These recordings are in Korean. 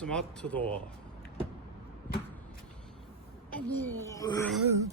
스마트 도어.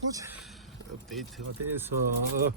보자. 업데이트가 돼서.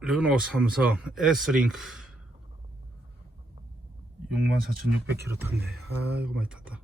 르노 삼성 S링크 64,600km 탔네. 아이고 많이 탔다.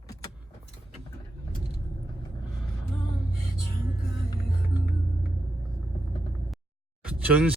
전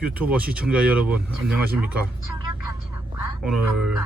유튜버 시청자 여러분 안녕하십니까? 오늘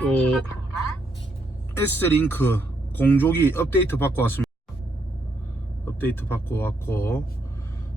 시작합니다. S링크 공조기 업데이트 받고 왔습니다. 업데이트 받고 왔고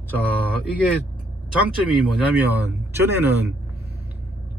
자 이게 장점이 뭐냐면 전에는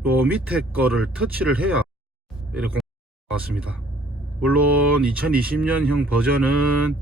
요 밑에 거를 터치를 해야 이렇게 왔습니다. 물론 2020년형 버전은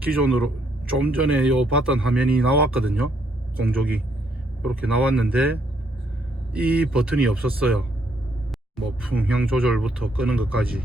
기존으로 좀 전에 요 봤던 화면이 나왔거든요. 공조기 이렇게 나왔는데 이 버튼이 없었어요. 뭐 풍향 조절부터 끄는 것까지.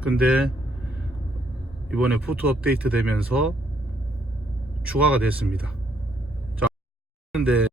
근데 이번에 푸트 업데이트 되면서 추가가 됐습니다. 자 근데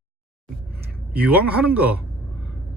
이왕 하는 거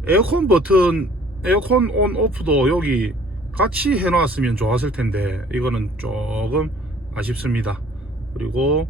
에어컨 버튼 에어컨 온 오프도 여기 같이 해 놨으면 좋았을 텐데 이거는 조금 아쉽습니다. 그리고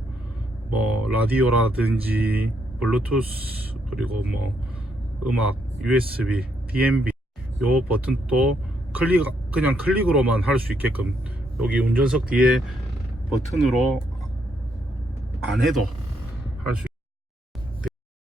뭐 라디오라든지 블루투스 그리고 뭐 음악 USB DMB 요 버튼도 클릭 그냥 클릭으로만 할 수 있게끔 여기 운전석 뒤에 버튼으로 안 해도 할 수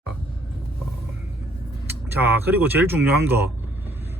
있다. 어, 자 그리고 제일 중요한 거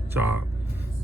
자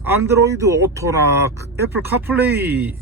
안드로이드 오토나 애플 카플레이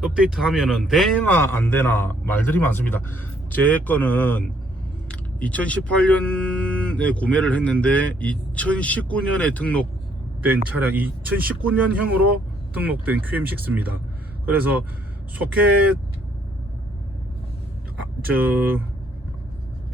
업데이트 하면은 되나 안 되나 말들이 많습니다 제 거는 2018년 에 구매를 했는데 2019년에 등록된 차량 2019년형으로 등록된 QM6입니다. 그래서 소켓 아, 저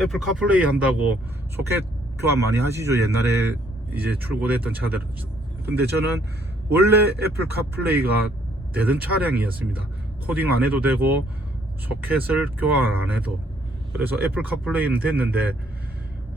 애플 카플레이 한다고 소켓 교환 많이 하시죠. 옛날에 이제 출고됐던 차들. 근데 저는 원래 애플 카플레이가 되던 차량이었습니다. 코딩 안 해도 되고 소켓을 교환 안 해도 그래서 애플 카플레이는 됐는데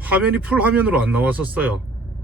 화면이 풀 화면으로 안 나왔었어요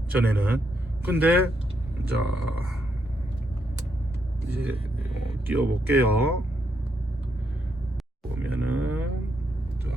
전에는. 근데 자 이제 띄워 볼게요. 보면은 자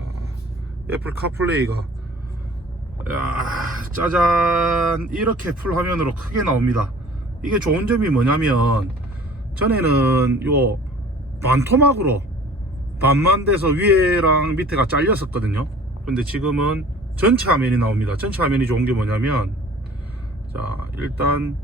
애플 카플레이가 야 짜잔. 이렇게 풀 화면으로 크게 나옵니다. 이게 좋은 점이 뭐냐면 전에는 요 반토막으로 반만 돼서 위에랑 밑에가 잘렸었거든요. 근데 지금은 전체 화면이 나옵니다. 전체 화면이 좋은 게 뭐냐면 자 일단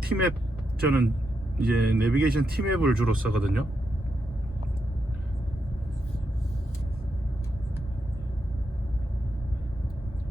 티맵 저는 이제 내비게이션 티맵을 주로 쓰거든요.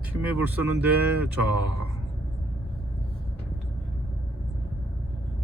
티맵을 쓰는데 자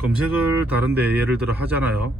검색을 다른데 예를 들어 하잖아요.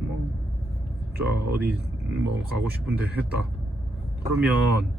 뭐, 자, 어디, 뭐, 가고 싶은데 했다. 그러면,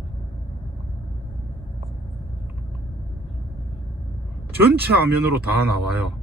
전체 화면으로 다 나와요.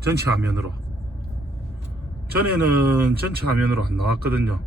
전체 화면으로. 전에는 전체 화면으로 안 나왔거든요.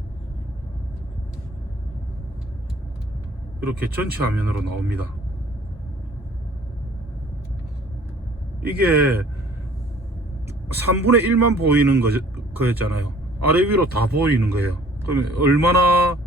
이렇게 전체 화면으로 나옵니다. 이게 3분의 1만 보이는 거, 거였잖아요. 아래 위로 다 보이는 거예요. 그러면 얼마나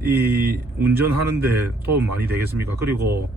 이 운전하는데 도움 많이 되겠습니까? 그리고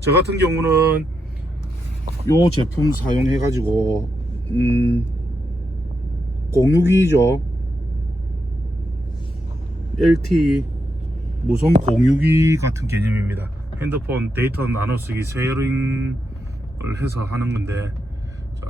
저 같은 경우는 요 제품 사용해 가지고 음 공유기죠. LTE 무선 공유기 같은 개념입니다. 핸드폰 데이터 나눠쓰기 쉐어링을 해서 하는 건데 자,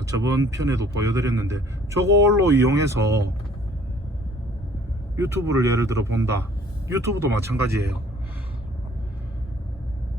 저번 편에도 보여드렸는데 저걸로 이용해서 유튜브를 예를 들어 본다. 유튜브도 마찬가지예요.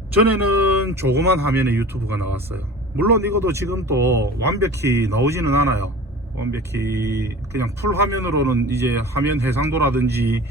전에는 조그만 화면에 유튜브가 나왔어요. 물론 이것도 지금 또 완벽히 나오지는 않아요. 완벽히 그냥 풀 화면으로는 이제 화면 해상도라든지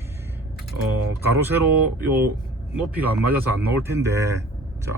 어 가로 세로 요 높이가 안 맞아서 안 나올 텐데. 자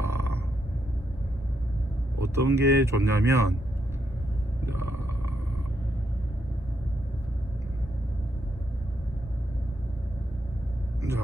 어떤 게 좋냐면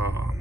자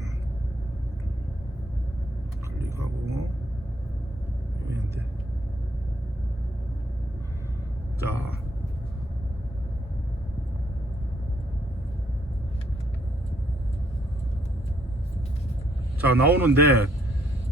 클릭하고. 왜안돼 자. 자 나오는데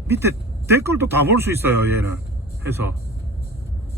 밑에 댓글도 다 볼 수 있어요 얘는. 해서.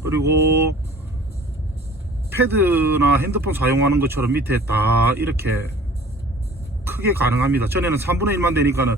그리고 패드나 핸드폰 사용하는 것처럼 밑에 다 이렇게 크게 가능합니다. 전에는 3분의 1만 되니까는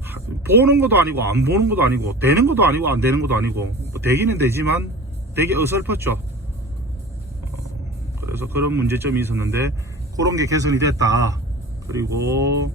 하- 보는 것도 아니고 안 보는 것도 아니고 되는 것도 아니고 안 되는 것도 아니고 뭐 되기는 되지만 되게 어설펐죠. 어, 그래서 그런 문제점이 있었는데 그런 게 개선이 됐다. 그리고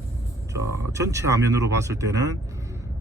자, 전체 화면으로 봤을 때는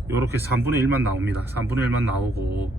이렇게 3분의 1만 나옵니다. 3분의 1만 나오고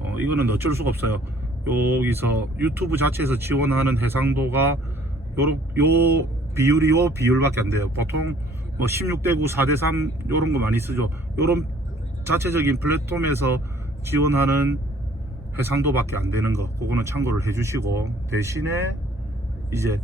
어, 이거는 어쩔 수가 없어요. 여기서 유튜브 자체에서 지원하는 해상도가 요, 요 비율이 요 비율밖에 안 돼요. 보통 뭐 16대 9 4대 3 요런 거 많이 쓰죠. 요런 자체적인 플랫폼에서 지원하는 해상도밖에 안 되는 거 그거는 참고를 해주시고 대신에 이제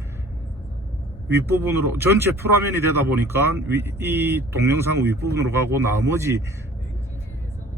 윗부분으로 전체 풀화면이 되다 보니까 위- 이 동영상 윗부분으로 가고 나머지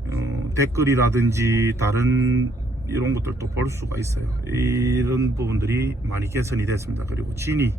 어, 댓글이라든지 다른 이런 것들도 볼 수가 있어요. 이런 부분들이 많이 개선이 됐습니다. 그리고 진이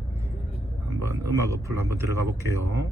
한번 음악 어플 한번 들어가 볼게요.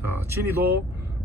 자 진이도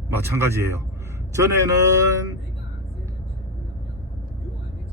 마찬가지예요. 전에는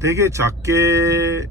되게 작게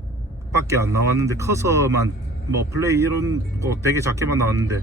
밖에 안 나왔는데 커서만 뭐 플레이 이런 거 되게 작게만 나왔는데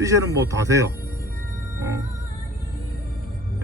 이제는 뭐 다 돼요. 어.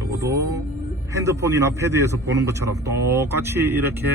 요거도 핸드폰이나 패드에서 보는 것처럼 똑같이 이렇게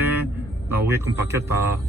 나오게끔 바뀌었다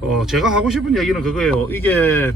어 제가 하고 싶은 얘기는 그거예요. 이게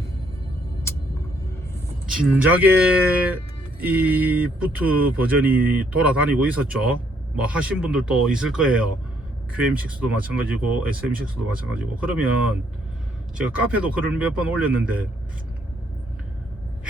진작에 이 부트 버전이 돌아다니고 있었죠. 뭐 하신 분들도 있을 거예요. QM6도 마찬가지고 SM6도 마찬가지고. 그러면 제가 카페도 글을 몇 번 올렸는데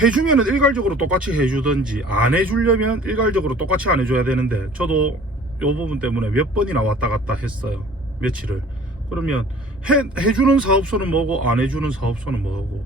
해주면은 일괄적으로 똑같이 해주든지 안 해주려면 일괄적으로 똑같이 안 해줘야 되는데 저도 이 부분 때문에 몇 번이나 왔다 갔다 했어요. 며칠을 그러면 해, 해주는 사업소는 뭐고 안 해주는 사업소는 뭐고.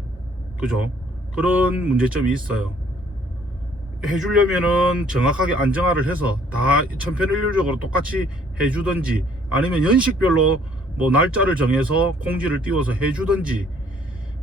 그죠? 그런 문제점이 있어요. 해주려면은 정확하게 안정화를 해서 다 천편일률적으로 똑같이 해주든지 아니면 연식별로 뭐 날짜를 정해서 공지를 띄워서 해주든지.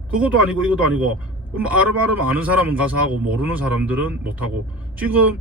그것도 아니고 이것도 아니고 아름아름 아는 사람은 가서 하고 모르는 사람들은 못하고. 지금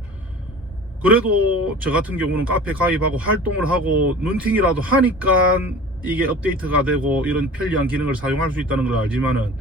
그래도 저 같은 경우는 카페 가입하고 활동을 하고 눈팅이라도 하니까 이게 업데이트가 되고 이런 편리한 기능을 사용할 수 있다는 걸 알지만은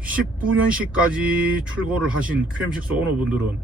19년식까지 출고를 하신 QM6 오너분들은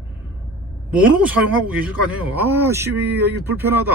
모르고 사용하고 계실 거 아니에요. 아 씨, 이거 불편하다.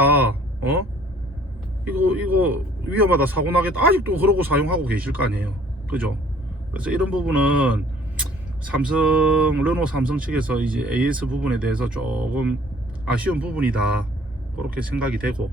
어? 이거 이거 위험하다. 사고 나겠다. 아직도 그러고 사용하고 계실 거 아니에요. 그죠? 그래서 이런 부분은 삼성 르노 삼성 측에서 이제 AS 부분에 대해서 조금 아쉬운 부분이다. 그렇게 생각이 되고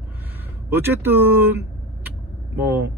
어쨌든 뭐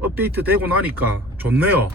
업데이트 되고 나니까 좋네요.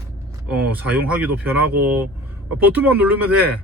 어 사용하기도 편하고 어, 버튼만 누르면 돼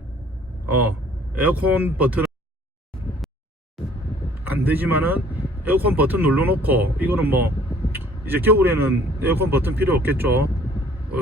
어 에어컨 버튼 안 되지만은 에어컨 버튼 눌러놓고 이거는 뭐 이제 겨울에는 에어컨 버튼 필요 없겠죠. 어,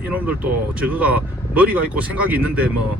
이- 이놈들도 저거가 머리가 있고 생각이 있는데 뭐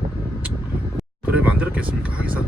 그래 만들었겠습니까? 하기사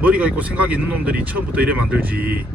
머리가 있고 생각이 있는 놈들이 처음부터 이래 만들지.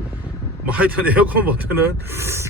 뭐 하여튼 에어컨 버튼은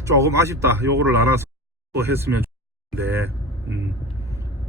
조금 아쉽다. 요거를 알아서 또 했으면 좋겠는데. 음.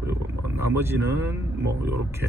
그리고 뭐 나머지는 뭐 요렇게.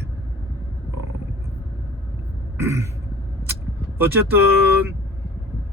어. 어쨌든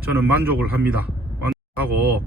저는 만족을 합니다. 만족하고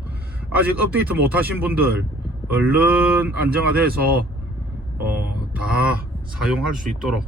아직 업데이트 못 하신 분들 얼른 안정화돼서 어, 다 사용할 수 있도록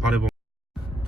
바래봅니다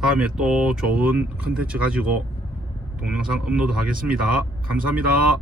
다음에 또 좋은 컨텐츠 가지고 동영상 업로드 하겠습니다. 감사합니다